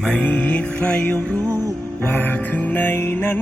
ไม่ให้ใครรู้ว่าข้างในนั้น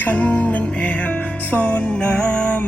ฉันนั้นแอบซ่อนน้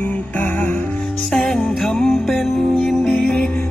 ำตา แสงทำเป็นยินดี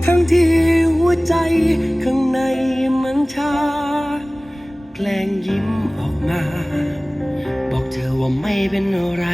ทั้งที่หัวใจข้างในมันชา แกล้งยิ้มออกมา บอกเธอว่าไม่เป็นอะไร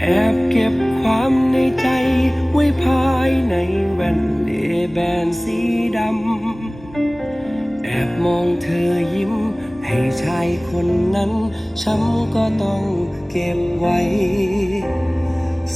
แอบเก็บความในใจไว้ ให้ชายคนนั้นฉันก็ต้องเก็บไว้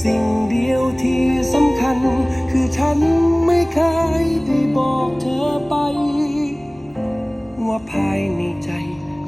สิ่งเดียวที่สำคัญ คือฉันไม่เคยได้บอกเธอไป ว่าภายในใจ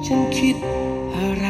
ฉันคิดอะไร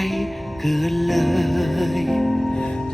เกินเลย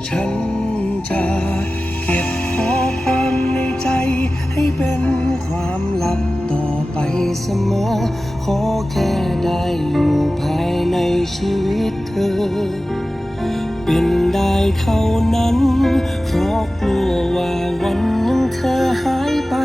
ฉันจะ ไปเสมอ ขอแค่ได้อยู่ภายในชีวิตเธอ เป็นได้เท่านั้น เพราะกลัวว่าวันนึงเธอหายไป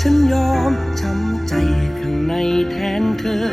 ฉันยอมช้ำใจข้างในแทนเธอ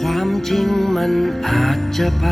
ความจริงมันอาจจะไป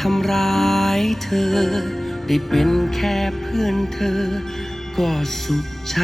ทำร้ายเธอ ได้เป็นแค่เพื่อนเธอ ก็สุขใจ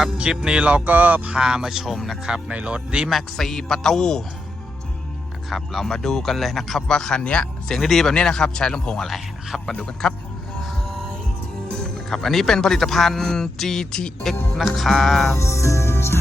ครับคลิปนี้เราก็พามาชมนะครับในรถ d m a x 4ประตูนะครับเรามาดูกันเลยนะครับว่าคันเนี้ยเสียงดีๆแบบนี้นะครับ ใช้ลำโพงอะไรนะครับมาดูกันครับนะครับ อันนี้เป็นผลิตภัณฑ์ GTX นะครับใจ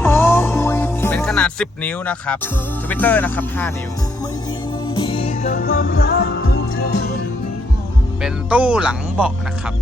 ขออวยพรเป็นขนาด 10 นิ้วนะครับทวิตเตอร์นะครับ 5 นิ้ว เป็นตู้หลังเบาะนะครับ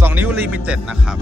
12 นิ้วลิมิเต็ดนะครับ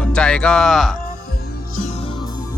สนใจก็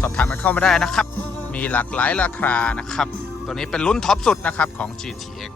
สอบถามกันเข้ามาได้นะครับ มีหลากหลายราคานะครับ ตัวนี้เป็นรุ่นท็อปสุดนะครับ ของ GTX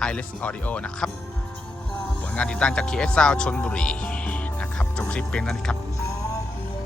High-Res Audio นะครับ ผลงานติดตั้งจาก KS Sound ชนบุรีนะครับจบคลิปเป็นนั้นครับ